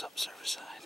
what's up, server?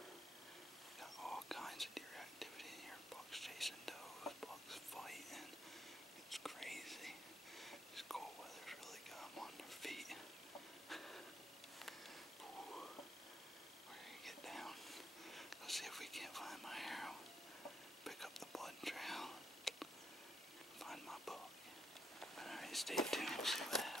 stay tuned, we'll see what happens.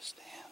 stand.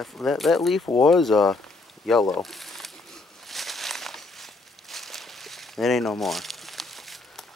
that, that, that leaf was uh, yellow. It ain't no more.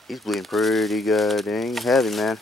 He's bleeding pretty good. Dang heavy, man.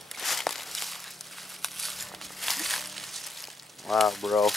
Wow, bro.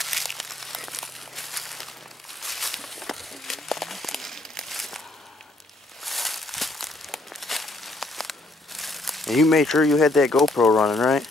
And you made sure you had that GoPro running, right?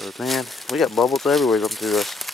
Because, man, we got bubbles everywhere up through us.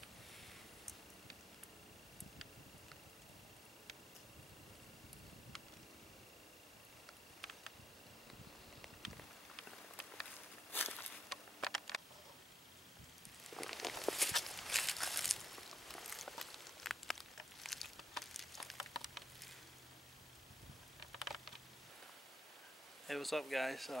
What's up guys? Uh,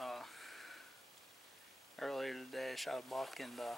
uh, earlier today I shot a buck and uh,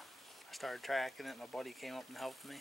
I started tracking it. My buddy came up and helped me.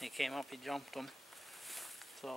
He came up, he jumped him. So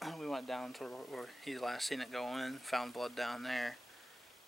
uh, we went down to where he last seen it go in, found blood down there.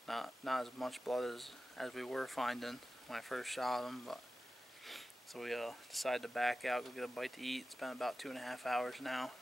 Not not as much blood as, as we were finding when I first shot him, but so we uh, decided to back out, go get a bite to eat. It's been about two and a half hours now.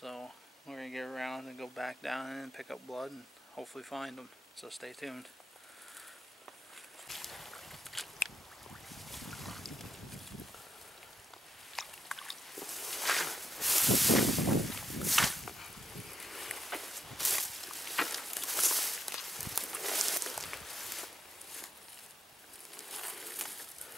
So we're going to get around and go back down and pick up blood and hopefully find them. So stay tuned. Hey,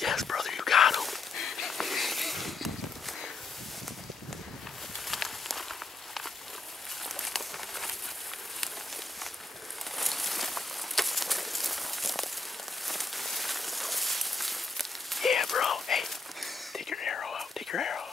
Yes, brother, you got him. Yeah, bro. Hey, take your arrow out. Take your arrow.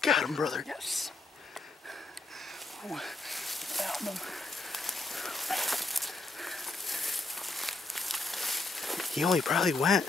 Got him, brother. Yes. Found them. He only probably went,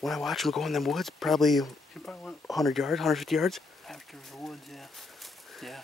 when I watched him go in them woods, probably He probably went 100 yards, 150 yards. after the woods, yeah. Yeah.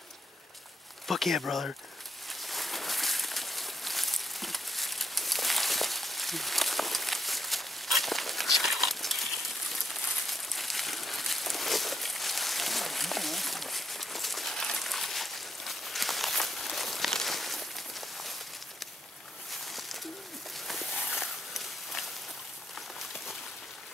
Fuck yeah, brother.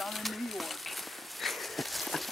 Getting it done in New York.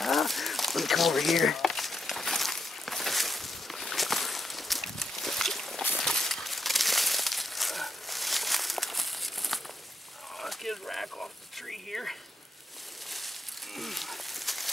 Let me come over here. Oh, let's get his rack off the tree here. Mm.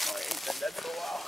Oh, he ain't been dead for a while.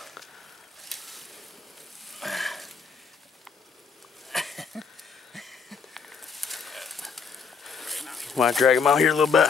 Want to drag him out here a little bit?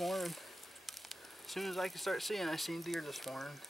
Morning, as soon as I could start seeing, I seen deer this morning.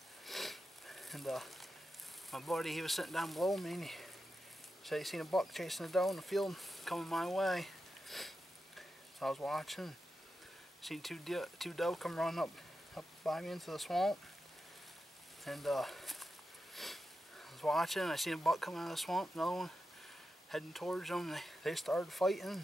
And uh, my buddy, he was sitting down below me and he said he seen a buck chasing a doe in the field coming my way. So I was watching. Seen two deer, two doe come running up up by me into the swamp, and uh, I was watching. I seen a buck coming out of the swamp. Another one heading towards them. They they started fighting.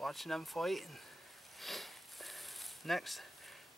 Watching them fight. And next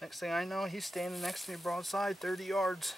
next thing I know, he's standing next to me broadside, 30 yards.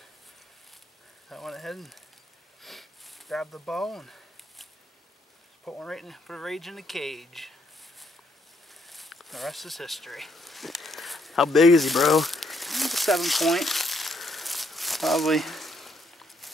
I went ahead and grabbed the bow and put one right in, put a rage in the cage. The rest is history. How big is he, bro? seven point. Probably,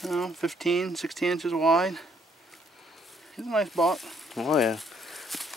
you know, 15, 16 inches wide. He's a nice buck. Oh, yeah.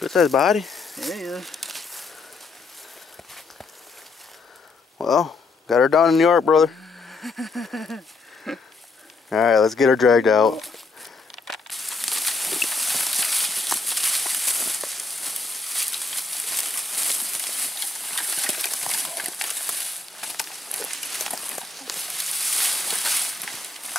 Good sized body. Yeah, he is. Well, got her down in New York, brother. All right, let's get her dragged out.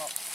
up.